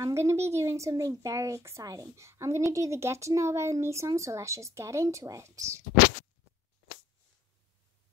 I'm going to be doing something very exciting. I'm going to do the Get to Know About Me song, so let's just get into it.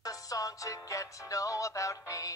A song to get to know about me.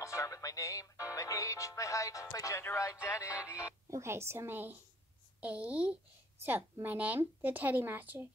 I'll start with my name, my age, my height, my gender identity. Okay, so my A. So, my name, the Teddy Matcher.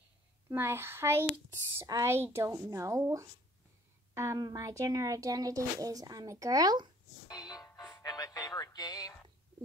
My height, I don't know. Um, my gender identity is I'm a girl. And my favorite game.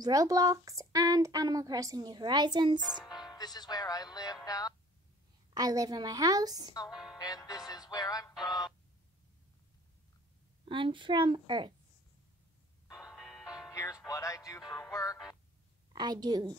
Roblox and Animal Crossing New Horizons. This is where I live now. I live in my house. And this is where I'm from. I'm from Earth. Here's what I do for work. I do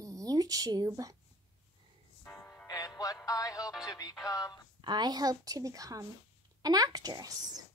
YouTube. And what I hope to become. I hope to become an actress.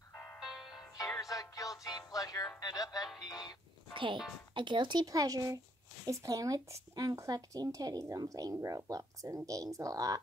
Here's a guilty pleasure and a pet peeve. Okay, a guilty pleasure is playing with and collecting teddies and playing Roblox and games a lot.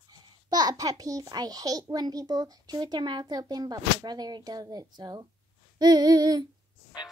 But a pet peeve, I hate when people chew with their mouth open, but my brother does it, so. And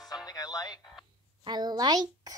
something I like. I like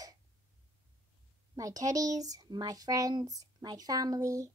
my teddies, my friends, my family,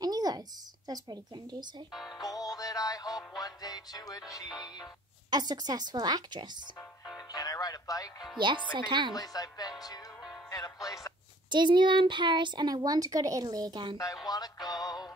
and you guys. That's pretty cringy to say. Goal that I hope one day to achieve. A successful actress. Bike? Yes, my I can. place I've been to. And a place Disneyland, Paris, and I want to go to Italy again. I want to go.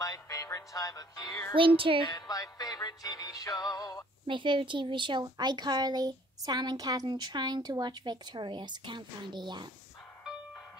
My favorite time of year. Winter. And my favorite TV show. My favorite TV show, iCarly, Sam and Cat, and trying to watch Victorious. Can't find it yet.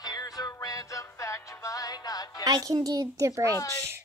Here's a random fact you might not I can do the bridge.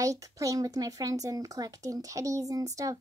Like playing with my friends and collecting teddies and stuff.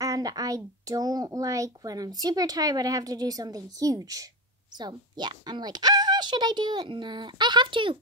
And I don't like when I'm super tired, but I have to do something huge. So, yeah, I'm like, ah, should I do it? Nah, I have to.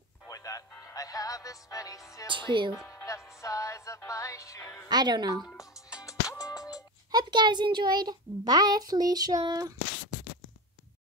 I have this many. Two. That's the size of my shoes. I don't know. Hope you guys enjoyed. Bye, Felicia.